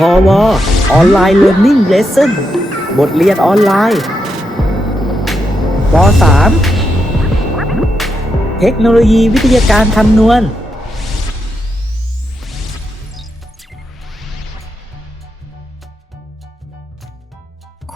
พอวออนไลน์เรียน i ิ g เลสเซ่นบทเรียนออนไลน์ป .3 เทคโนโลยีวิทยาการคำนวณ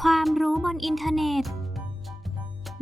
ความรู้บนอินเทอร์เน็ต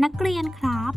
นักเรียนครับ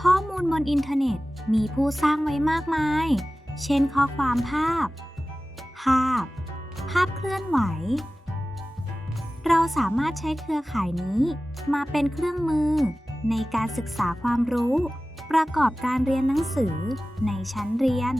ข้อมูลบนอินเทอร์เน็ตมีผู้สร้างไว้มากมาย เช่นข้อความภาพ ภาพ ภาพเคลื่อนไหว เราสามารถใช้เครือข่ายนี้มาเป็นเครื่องมือ ในการศึกษาความรู้ ประกอบการเรียนหนังสือ ในชั้นเรียน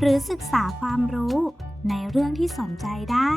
หรือศึกษาความรู้ในเรื่องที่สนใจได้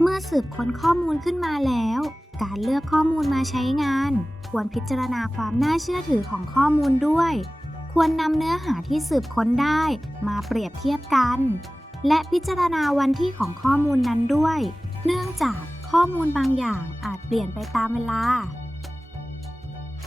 เมื่อสืบค้นข้อมูลขึ้นมาแล้ว การเลือกข้อมูลมาใช้งาน ควรพิจารณาความน่าเชื่อถือของข้อมูลด้วย ควรนำเนื้อหาที่สืบค้นได้มาเปรียบเทียบกัน และพิจารณาวันที่ของข้อมูลนั้นด้วย เนื่องจากข้อมูลบางอย่างอาจเปลี่ยนไปตามเวลา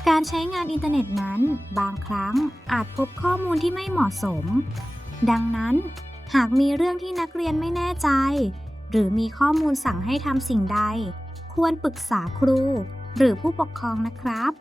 การใช้งานอินเทอร์เน็ตนั้น บางครั้งอาจพบข้อมูลที่ไม่เหมาะสม ดังนั้น หากมีเรื่องที่นักเรียนไม่แน่ใจ หรือมีข้อมูลสั่งให้ทำสิ่งใด ควรปรึกษาครู หรือผู้ปกครองนะครับ